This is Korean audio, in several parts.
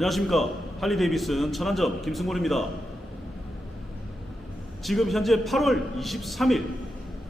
안녕하십니까 할리 데이비슨 천안점 김승곤입니다. 지금 현재 8월 23일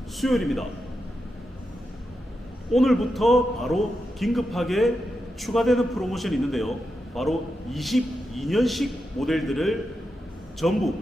수요일입니다. 오늘부터 바로 긴급하게 추가되는 프로모션이 있는데요. 바로 22년식 모델들을 전부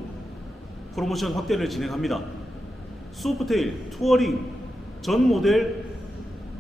프로모션 확대를 진행합니다. 소프테일 투어링 전 모델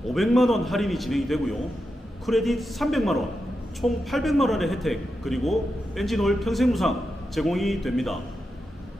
500만 원 할인이 진행이 되고요. 크레딧 300만 원, 총 800만 원의 혜택, 그리고 엔진 오일 평생 무상 제공이 됩니다.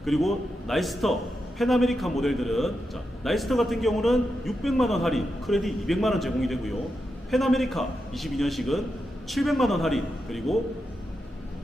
그리고 나이스터 페나메리카 모델들은 자, 나이스터 같은 경우는 600만 원 할인, 크레딧 200만 원 제공이 되고요. 페나메리카 22년식은 700만 원 할인, 그리고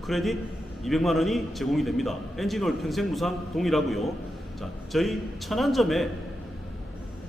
크레딧 200만 원이 제공이 됩니다. 엔진오일 평생 무상 동일하고요. 자, 저희 천안점에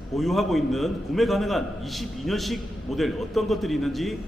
보유하고 있는 구매 가능한 22년식 모델 어떤 것들이 있는지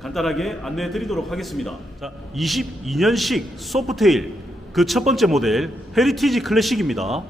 간단하게 안내해 드리도록 하겠습니다. 자, 22년식 소프테일 그 첫 번째 모델 헤리티지 클래식입니다.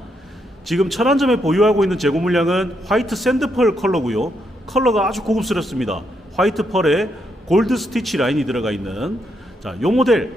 지금 천안점에 보유하고 있는 재고 물량은 화이트 샌드펄 컬러고요. 컬러가 아주 고급스럽습니다. 화이트 펄에 골드 스티치 라인이 들어가 있는 자, 요 모델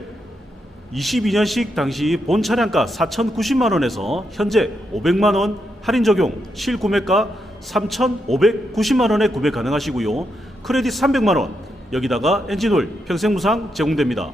22년식 당시 본 차량가 4,090만 원에서 현재 500만 원 할인 적용, 실 구매가 3,590만 원에 구매 가능하시고요. 크레딧 300만 원, 여기다가 엔진 오일 평생 무상 제공됩니다.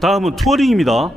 다음은 투어링입니다.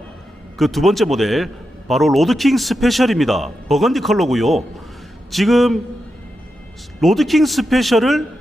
그 두 번째 모델 바로 로드킹 스페셜입니다. 버건디 컬러고요. 지금 로드킹 스페셜을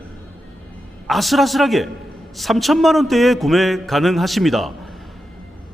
아슬아슬하게 3천만 원대에 구매 가능하십니다.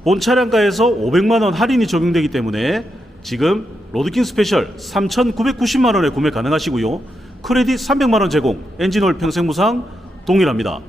본 차량가에서 500만 원 할인이 적용되기 때문에 지금 로드킹 스페셜 3,990만 원에 구매 가능하시고요. 크레딧 300만 원 제공, 엔진오일 평생 무상 동일합니다.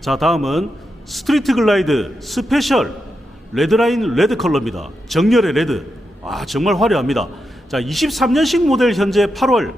자, 다음은 스트리트 글라이드 스페셜 레드라인 레드 컬러입니다. 정렬의 레드. 아, 정말 화려합니다. 자, 23년식 모델 현재 8월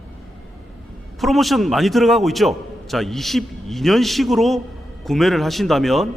프로모션 많이 들어가고 있죠. 자, 22년식으로 구매를 하신다면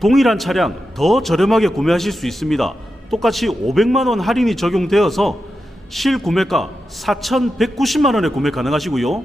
동일한 차량 더 저렴하게 구매하실 수 있습니다. 똑같이 500만 원 할인이 적용되어서 실구매가 4,190만 원에 구매 가능하시고요.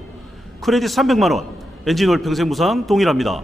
크레딧 300만 원, 엔진오일 평생 무상 동일합니다.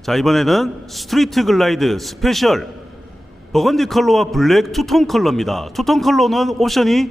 자, 이번에는 스트리트 글라이드 스페셜 버건디 컬러와 블랙 투톤 컬러입니다. 투톤 컬러는 옵션이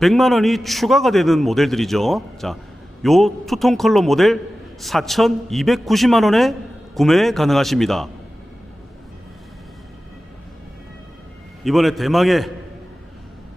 100만 원이 추가가 되는 모델들이죠. 자, 요 투톤 컬러 모델 4,290만 원에 구매 가능하십니다. 이번에 대망의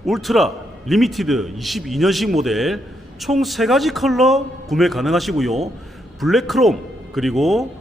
울트라 리미티드 22년식 모델 총 3가지 컬러 구매 가능하시고요. 블랙 크롬 그리고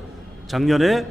작년에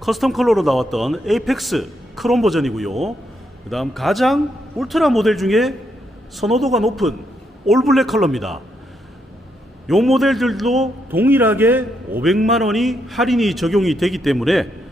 커스텀 컬러로 나왔던 에이펙스 크롬 버전이고요. 그 다음 가장 울트라 모델 중에 선호도가 높은 올블랙 컬러입니다. 요 모델들도 동일하게 500만 원이 할인이 적용이 되기 때문에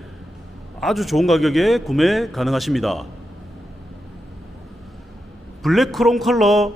아주 좋은 가격에 구매 가능하십니다. 블랙 크롬 컬러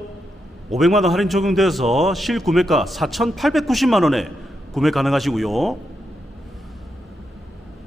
500만 원 할인 적용돼서 실 구매가 4,890만 원에 구매 가능하시고요.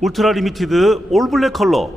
울트라 리미티드 올 블랙 컬러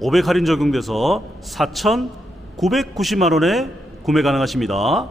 500 할인 적용돼서 4,990만 원에 구매 가능하십니다.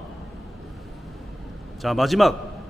자, 마지막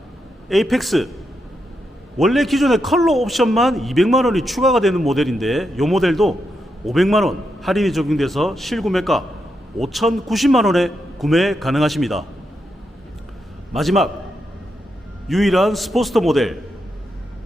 에이펙스 원래 기존의 컬러 옵션만 200만 원이 추가가 되는 모델인데 이 모델도 500만 원 할인이 적용돼서 실구매가 5,090만 원에 구매 가능하십니다. 마지막 유일한 스포스터 모델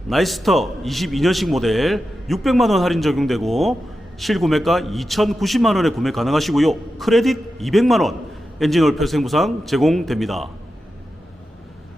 나이스터 22년식 모델 600만 원 할인 적용되고 실구매가 2,090만 원에 구매 가능하시고요. 크레딧 200만 원 엔진오일 평생 무상 제공됩니다.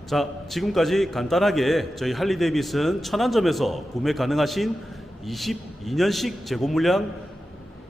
자, 지금까지 간단하게 저희 할리 데이비슨 천안점에서 구매 가능하신 22년식 재고 물량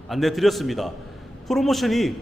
안내 드렸습니다. 프로모션이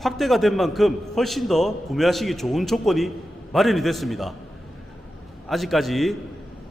확대가 된 만큼 훨씬 더 구매하시기 좋은 조건이 마련이 됐습니다. 아직까지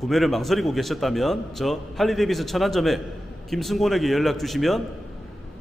구매를 망설이고 계셨다면 저 할리 데이비슨 천안점에 김승곤에게 연락 주시면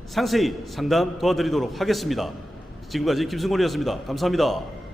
상세히 상담 도와드리도록 하겠습니다. 지금까지 김승곤이었습니다. 감사합니다.